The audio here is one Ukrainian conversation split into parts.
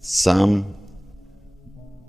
сам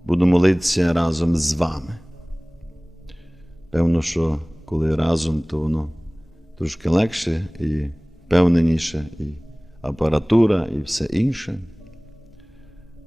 буду молитися разом з вами. Певно, що коли разом, то воно трошки легше і впевненіше, і апаратура, і все інше.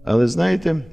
Але знаєте,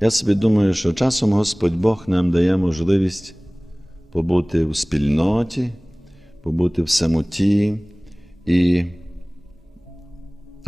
я собі думаю, що часом Господь Бог нам дає можливість побути в спільноті, побути в самоті. І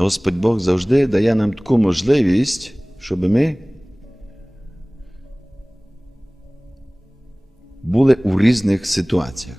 Господь Бог завжди дає нам таку можливість, щоб ми були у різних ситуаціях.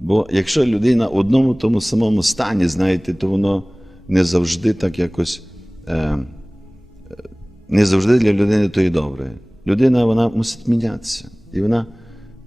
Бо якщо людина в одному тому самому стані, знаєте, то воно не завжди так якось. Е, не завжди для людини то і добре. Людина вона мусить мінятися. І вона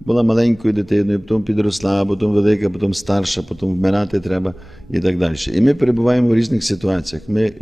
була маленькою дитиною, потім підросла, потім велика, потім старша, потім вмирати треба і так далі. І ми перебуваємо в різних ситуаціях. Ми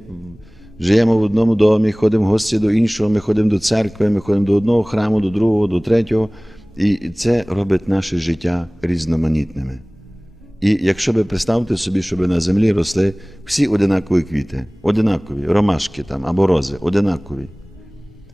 живемо в одному домі, ходимо в гості до іншого, ми ходимо до церкви, ми ходимо до одного храму, до другого, до третього. І це робить наше життя різноманітними. І якщо ви представте собі, щоб на землі росли всі одинакові квіти, одинакові, ромашки там або рози, одинакові,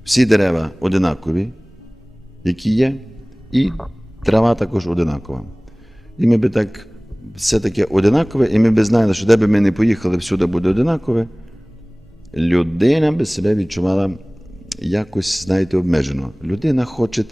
всі дерева одинакові, які є, і трава також одинакова. І ми би так все таке одинакове, і ми би знали, що де би ми не поїхали, всюди буде одинакове, людина би себе відчувала якось, знаєте, обмежено. Людина хоче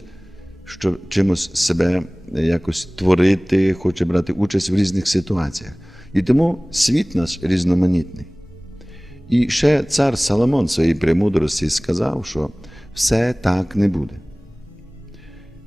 що чимось себе якось творити, хоче брати участь в різних ситуаціях. І тому світ наш різноманітний. І ще цар Соломон своїй премудрості сказав, що все так не буде.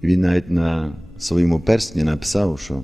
Він навіть на своєму персні написав, що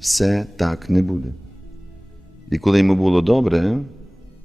все так не буде. І коли йому було добре,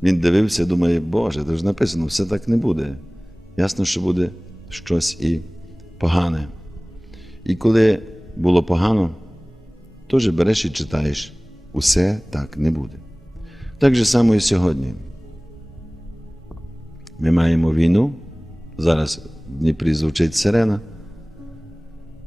він дивився, думає, Боже, це ж написано, все так не буде. Ясно, що буде щось і погане. І коли було погано, теж береш і читаєш, усе так не буде. Так же само і сьогодні. Ми маємо війну. Зараз в Дніпрі звучить сирена.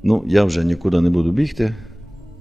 Ну, я вже нікуди не буду бігти,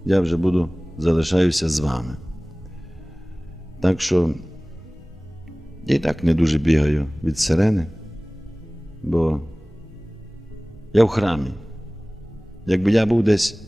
я вже буду залишаюся з вами. Так що я і так не дуже бігаю від сирени, бо я в храмі. Якби я був десь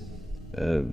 е,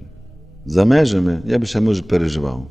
за межами, я б ще, може, переживав.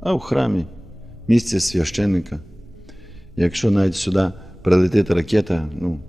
А в храмі, місце священника. Якщо навіть сюди прилетить ракета, ну,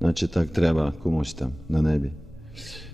значить так треба комусь там на небі.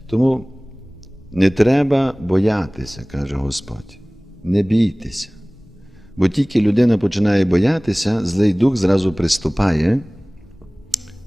Тому не треба боятися, каже Господь. Не бійтеся. Бо тільки людина починає боятися, злий дух зразу приступає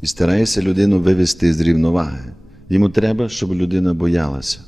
і старається людину вивести з рівноваги. Йому треба, щоб людина боялася.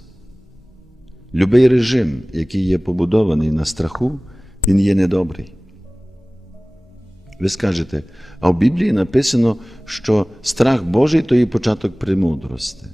Любий режим, який є побудований на страху, він є недобрий. Ви скажете, а в Біблії написано, що страх Божий то є початок премудрости.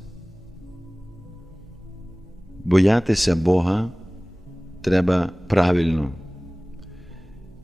Боятися Бога треба правильно.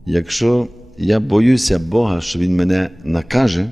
Якщо я боюся Бога, що Він мене накаже,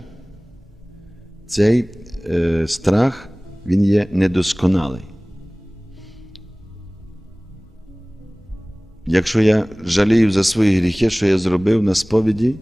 цей е, страх він є недосконалий. Якщо я жалію за свої гріхи, що я зробив на сповіді,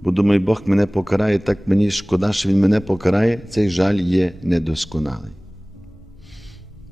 бо думаю, Бог мене покарає, так мені шкода, що Він мене покарає, цей жаль є недосконалий.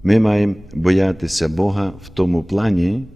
Ми маємо боятися Бога в тому плані,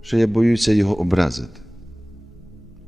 що я боюся Його образити.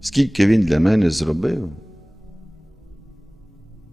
Скільки Він для мене зробив,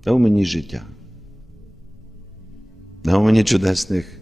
дав мені життя дав мені чудесних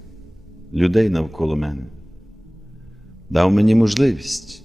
людей навколо мене, дав мені можливість.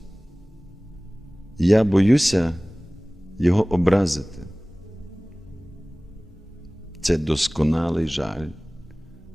Я боюся його образити. Це досконалий жаль,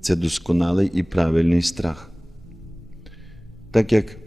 це досконалий і правильний страх. Так як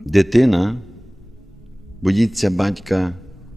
дитина боїться батька,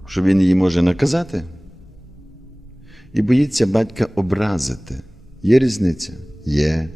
що він її може наказати, і боїться батька образити. Є різниця? Є.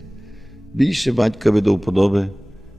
Більше батька до вподоби,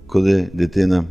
коли дитина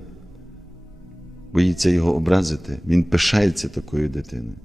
боїться його образити, він пишається такою дитиною.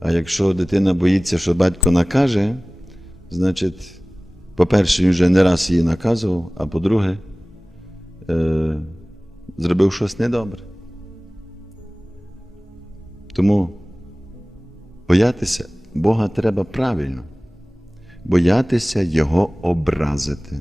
А якщо дитина боїться, що батько накаже, значить, по-перше, він вже не раз її наказував, а по-друге, е, зробив щось недобре. Тому боятися Бога треба правильно, боятися Його образити.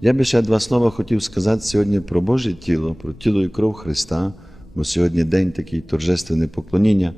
Я би ще два слова хотів сказати сьогодні про Боже тіло, про тіло і кров Христа, бо сьогодні день такий торжественне поклоніння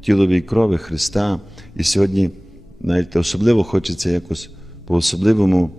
тіловій крові Христа. І сьогодні, навіть особливо хочеться якось по-особливому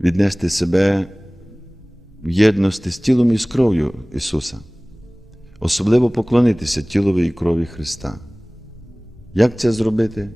віднести себе в єдності з тілом і з кров'ю Ісуса. Особливо поклонитися тілові і крові Христа. Як це зробити?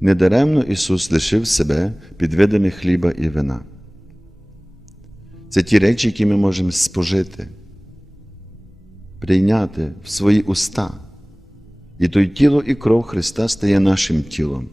Недаремно Ісус лишив себе під видами хліба і вина. Це ті речі, які ми можемо спожити, прийняти в свої уста. І той тіло і кров Христа стає нашим тілом.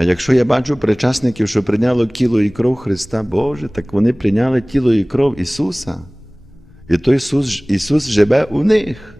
А якщо я бачу причасників, що прийняло тіло і кров Христа Боже, так вони прийняли тіло і кров Ісуса. І той Ісус, Ісус живе у них.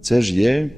Це ж є,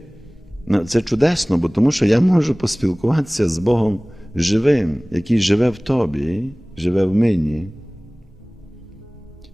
ну, це чудесно, бо тому що я можу поспілкуватися з Богом живим, який живе в тобі, живе в мені.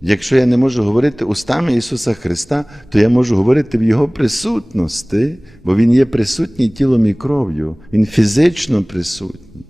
Якщо я не можу говорити устами Ісуса Христа, то я можу говорити в Його присутності, бо Він є присутній тілом і кров'ю, Він фізично присутній.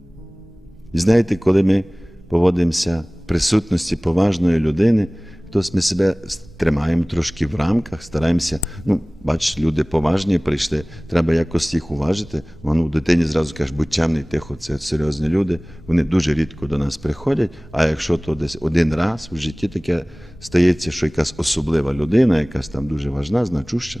І знаєте, коли ми поводимося в присутності поважної людини, хтось ми себе тримаємо трошки в рамках, стараємося, ну, бач, люди поважні прийшли, треба якось їх уважити. Воно дитині зразу кажеш, будь чемний, тихо, це серйозні люди. Вони дуже рідко до нас приходять. А якщо то десь один раз в житті таке стається, що якась особлива людина, якась там дуже важна, значуща,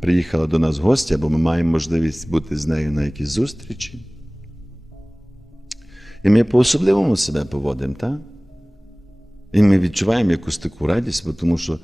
приїхала до нас в гості, або ми маємо можливість бути з нею на якійсь зустрічі. І ми по-особливому себе поводимо, так? І ми відчуваємо якусь таку радість, бо тому що,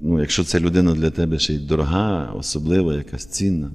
ну, якщо ця людина для тебе ще й дорога, особлива, якась цінна.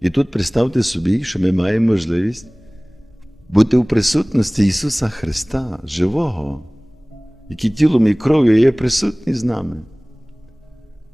І тут представте собі, що ми маємо можливість бути у присутності Ісуса Христа, живого, який тілом і кров'ю є присутній з нами.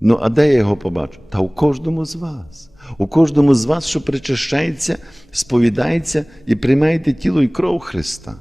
Ну, а де я його побачу? Та у кожному з вас. У кожному з вас, що причащається, сповідається і приймаєте тіло і кров Христа.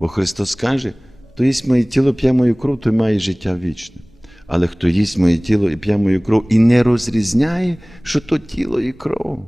Бо Христос каже, хто їсть моє тіло, п'є мою кров, той має життя вічне. Але хто їсть моє тіло і п'є мою кров і не розрізняє, що то тіло і кров,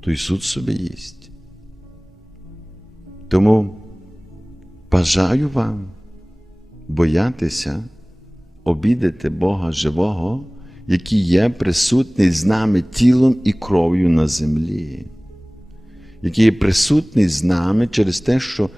то й суд собі їсть. Тому бажаю вам боятися обідати Бога живого, який є присутній з нами тілом і кров'ю на землі, який є присутній з нами через те, що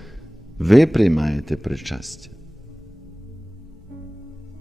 ви приймаєте причастя.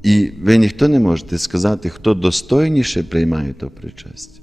І ви ніхто не можете сказати, хто достойніше приймає то причастя,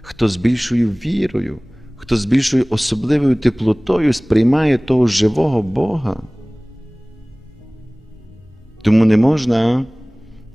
хто з більшою вірою, хто з більшою особливою теплотою сприймає того живого Бога. Тому не можна,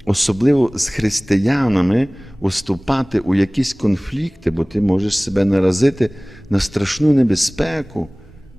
особливо з християнами, уступати у якісь конфлікти, бо ти можеш себе наразити на страшну небезпеку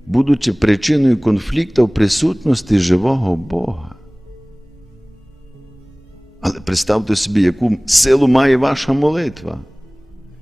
будучи причиною конфлікту в присутності живого Бога. Але представте собі, яку силу має ваша молитва.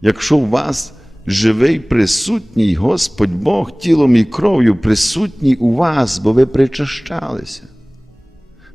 Якщо у вас живий присутній Господь Бог тілом і кров'ю присутній у вас, бо ви причащалися,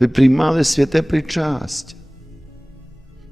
ви приймали святе причастя.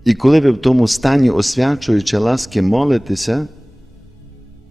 І коли ви в тому стані, освячуючи ласки, молитеся,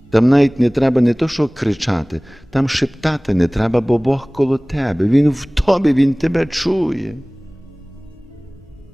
там навіть не треба не то, що кричати, там шептати не треба, бо Бог коло тебе. Він в тобі, Він тебе чує.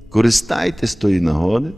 Користайтесь тої нагоди,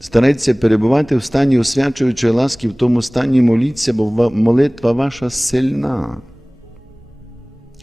старайтеся перебувати в стані освячуючої ласки, в тому стані моліться, бо молитва ваша сильна.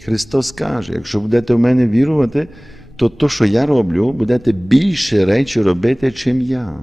Христос каже, якщо будете в мене вірувати, то то, що я роблю, будете більше речі робити, чим я.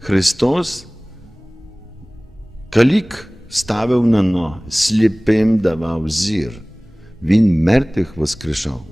Христос калік ставив на ноги, сліпим давав зір. Він мертвих воскрешав.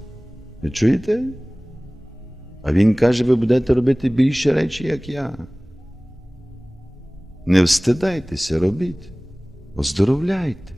Ви чуєте? А Він каже, ви будете робити більше речі, як я. Не встидайтеся, робіть, оздоровляйте.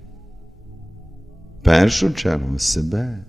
Першу чергу себе.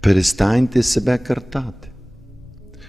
Перестаньте себе картати.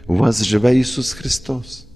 У вас живе Ісус Христос.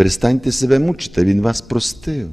Перестаньте себе мучити, Він вас простив.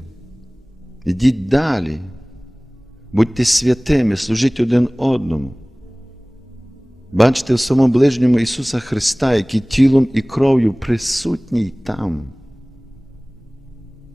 Ідіть далі. Будьте святими, служіть один одному. Бачите в своєму ближньому Ісуса Христа, який тілом і кров'ю присутній там.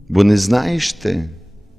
Бо не знаєш ти,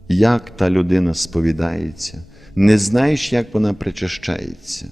як та людина сповідається, не знаєш, як вона причащається.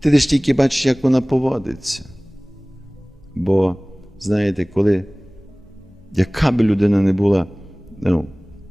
Ти лиш тільки бачиш, як вона поводиться. Бо, знаєте, коли яка би людина не була ну,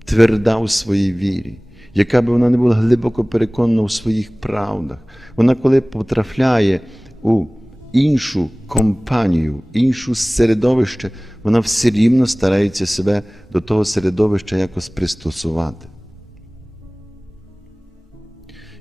тверда у своїй вірі, яка би вона не була глибоко переконана у своїх правдах, вона коли потрапляє у іншу компанію, іншу середовище, вона все рівно старається себе до того середовища якось пристосувати.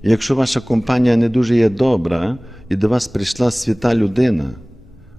Якщо ваша компанія не дуже є добра, і до вас прийшла свята людина,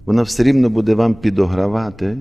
вона все рівно буде вам підогравати,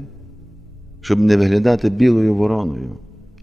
щоб не виглядати білою вороною.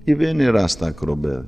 І ви не раз так робили.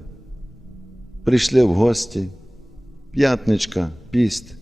Прийшли в гості, п'ятничка, піст,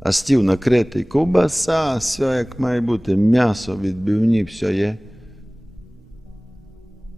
а стіл накритий, ковбаса, все як має бути, м'ясо, відбивні, все є.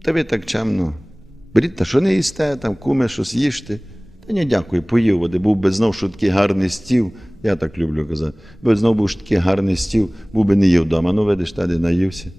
Та ви так чемно. Беріть, та що не їсте, там куме, щось їжте. Та ні, дякую, поїв води. Був би знов що такий гарний стіл. Я так люблю казати. Би знов був такий гарний стіл, був би не їв вдома. Ну, видиш, тоді наївся.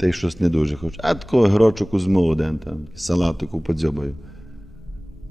Та й щось не дуже хочу. А такого грочок узму один, там, салатику подзьобаю.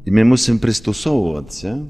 І ми мусимо пристосовуватися.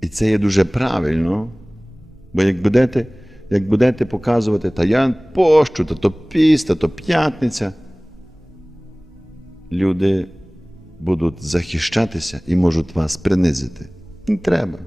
І це є дуже правильно. Бо як будете, як будете показувати, та я пощу, та то піст, та то п'ятниця, люди будуть захищатися і можуть вас принизити. Не треба.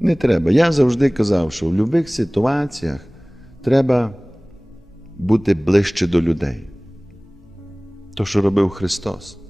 Не треба. Я завжди казав, що в будь-яких ситуаціях треба бути ближче до людей. То, що робив Христос.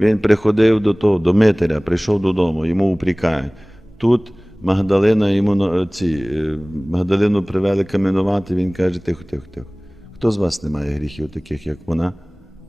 Він приходив до того, до Митаря, прийшов додому, йому упрікають. Тут Магдалина йому ці, е, Магдалину привели каменувати, він каже, тихо, тихо, тихо. Хто з вас не має гріхів, таких, як вона?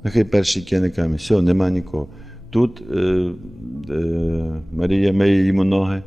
Нехай перший кине камінь. Все, нема нікого. Тут е, е, Марія миє йому ноги,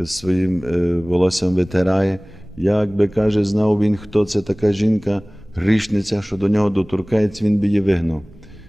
е, своїм е, волоссям витирає. Як би каже, знав він, хто це така жінка, грішниця, що до нього доторкається, він би її вигнав.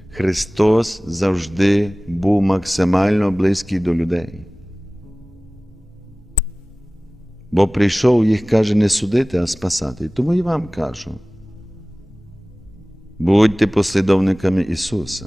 Христос завжди був максимально близький до людей. Бо прийшов їх, каже, не судити, а спасати. Тому і вам кажу. Будьте послідовниками Ісуса.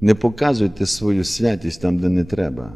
Не показуйте свою святість там, де не треба.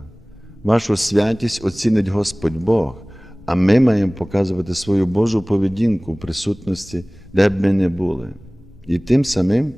Вашу святість оцінить Господь Бог, а ми маємо показувати свою Божу поведінку в присутності, де б ми не були. І тим самим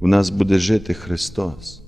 у нас буде жити Христос.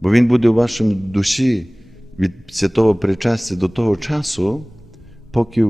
Бо Він буде у вашому душі від святого причастя до того часу, поки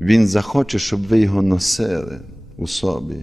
Він захоче, щоб ви його носили у собі.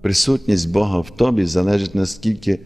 Присутність Бога в тобі залежить наскільки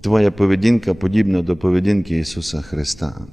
твоя поведінка подібна до поведінки Ісуса Христа.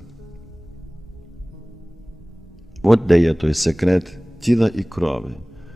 От де є той секрет тіла і крови.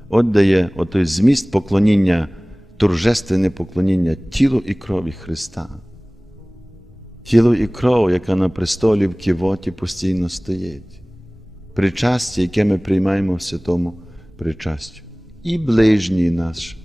От де є отой зміст поклоніння, торжественне поклоніння тілу і крові Христа. Тіло і кров, яка на престолі в ківоті постійно стоїть. Причастя, яке ми приймаємо в святому причастю. І ближній наш,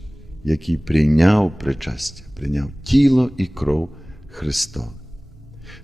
який прийняв причастя, прийняв тіло і кров Христове.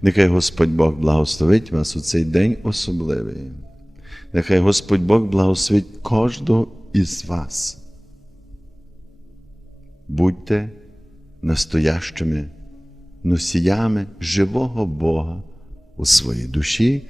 Нехай Господь Бог благословить вас у цей день особливий. Нехай Господь Бог благословить кожного із вас. Будьте настоящими носіями живого Бога у своїй душі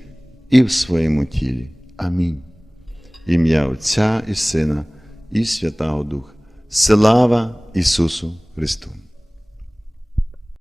і в своєму тілі. Амінь. Ім'я Отця і Сина, і Святого Духа. Слава Ісусу Христу!